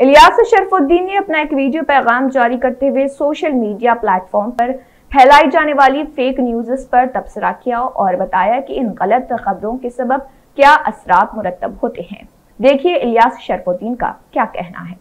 इलियास शरफुद्दीन ने अपना एक वीडियो पैगाम जारी करते हुए सोशल मीडिया प्लेटफॉर्म पर फैलाई जाने वाली फेक न्यूज़ पर तबसरा किया और बताया कि इन गलत खबरों के सबब क्या असरात मुरतब होते हैं। देखिए इलियास शरफुद्दीन का क्या कहना है।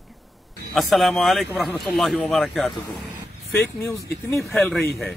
फेक न्यूज़ इतनी फैल रही है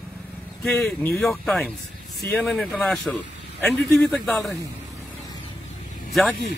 कि New York times CNN international NDTV तक डाल रहे हैं। जागी,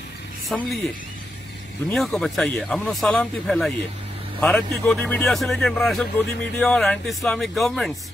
संभलिए। दुनिया को बचाइए, अमन सलामती फैलाइए। भारत की गोदी मीडिया से लेकर इंटरनेशनल गोदी मीडिया और एंटी इस्लामिक गवर्नमेंट्स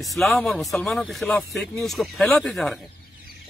इस्लाम और मुसलमानों के खिलाफ फेक न्यूज़ को फैलाते जा रहे हैं।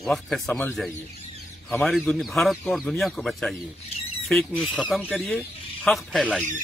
वक्त है समझ जाइए। हमारी भारत को और दुनिया को बचाइए। फेक न्यूज़ खत्म करिए, हक फैलाइए।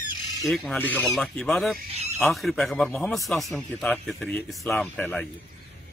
एक मालिक अल्लाह की इबादत, आखिरी पैगंबर मोहम्मद की इतात के ज़रिए इस्लाम फैलाइए।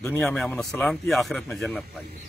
दुनिया में अमन सलामती, आखिरत में जन्नत पाइए।